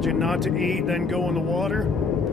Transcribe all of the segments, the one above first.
told you not to eat, then go in the water?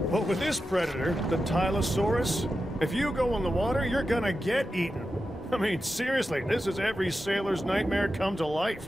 But with this predator, the Tylosaurus, if you go in the water, you're gonna get eaten. I mean, seriously, this is every sailor's nightmare come to life.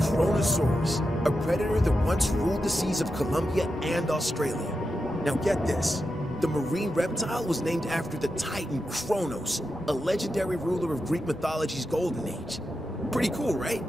Kronosaurus, a predator that once ruled the seas of Colombia and Australia. Now get this. The marine reptile was named after the titan Kronos, a legendary ruler of Greek mythology's golden age. Pretty cool, right?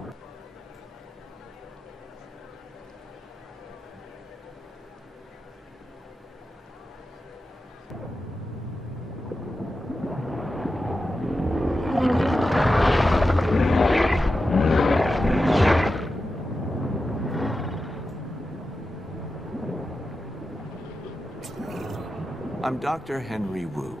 I'm Dr. Henry Wu.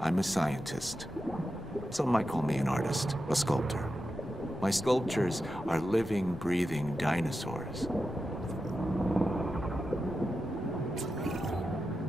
I'm a scientist. Some might call me an artist, a sculptor. My sculptures are living, breathing dinosaurs.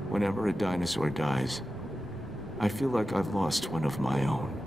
Whenever a dinosaur dies, I feel like I've lost one of my own.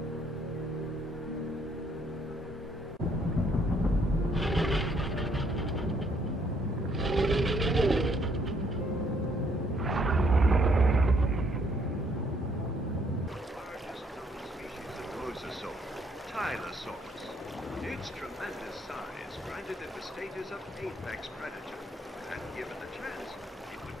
Its tremendous size granted it the status of apex predator, and given the chance, it would